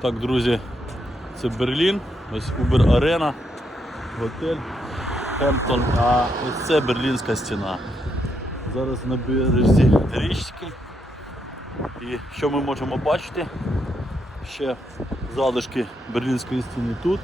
Так, друзі, це Берлін, ось Uber Arena, готель Хемптон, а ось це Берлінська стіна. Зараз на березі річки. І що ми можемо бачити? Ще залишки Берлінської стіни тут,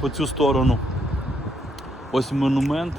по цю сторону. Ось монумент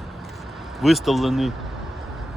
виставлений,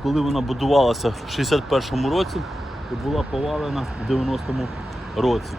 коли вона будувалася в 61-му році і була повалена в 90-му році.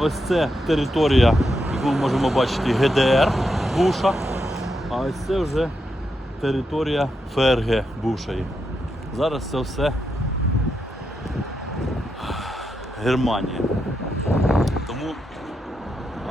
Ось це територія, яку ми можемо бачити, ГДР Буша, а ось це вже територія ФРГ бувшої. Зараз це все Германія. Тому,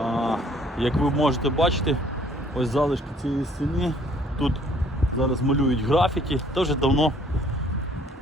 а, як ви можете бачити, ось залишки цієї стіни. Тут зараз малюють графіті, та вже давно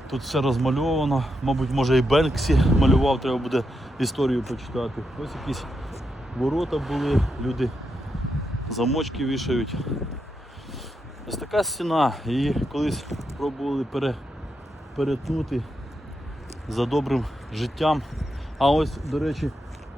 тут все розмальовано. Мабуть, може і Бенксі малював, треба буде історію почитати. Ось якісь ворота були, люди замочки вішають. Ось така стіна, її колись пробували пере, перетнути за добрим життям. А ось, до речі,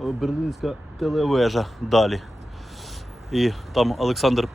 берлінська телевежа далі. І там Олександр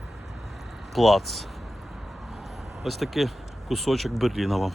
Плац. Ось такий кусочок Берліна вам.